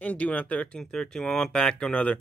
and doing a 1313. We went back another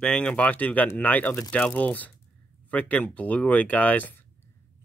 banger box. We got Night of the Devils. Freaking Blu-ray, guys.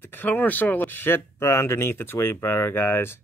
The cover sort of looks shit, but underneath it's way better, guys.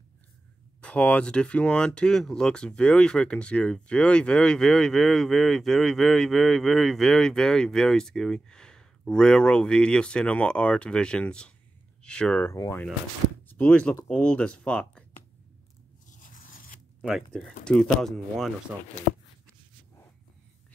Pause it if you want to. Looks very freaking scary. Very, very, very, very, very, very, very, very, very, very, very, very scary. Raro Video Cinema Art Visions. Sure, why not? These Blu-rays look old as fuck. Like they're 2001 or something.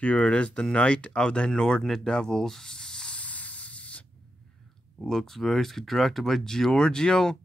Here it is, The Night of the Inordinate Devils. Looks very directed by Giorgio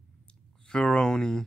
Ferroni.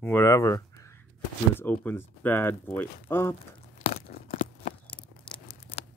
Whatever. Let's open this bad boy up.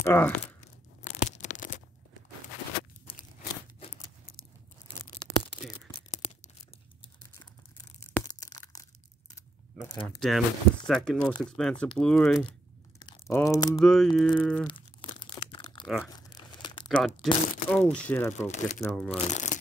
Ah. Damn it's The second most expensive Blu-ray of the year. Ah. God damn It. Oh shit, I broke it. Never mind.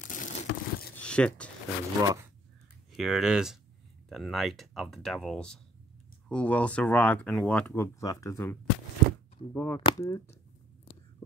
Shit. That was rough. Here it is. The Night of the Devils. Who will survive and what will be left of them? Box it.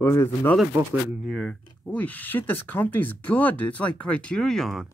Oh, there's another booklet in here. Holy shit, this company's good. It's like Criterion.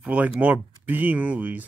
For like more B movies.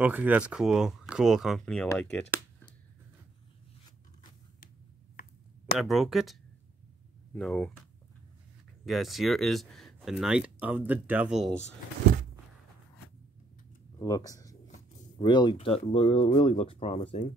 Okay, that's cool. Cool company, I like it. I broke it? No. Yes, here is the Night of the Devils. Looks really, really looks promising.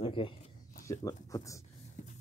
Okay, shit, let put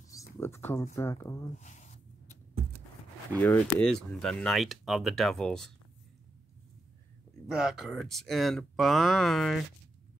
slip cover back on. Here it is, the Night of the Devils. Backwards and bye.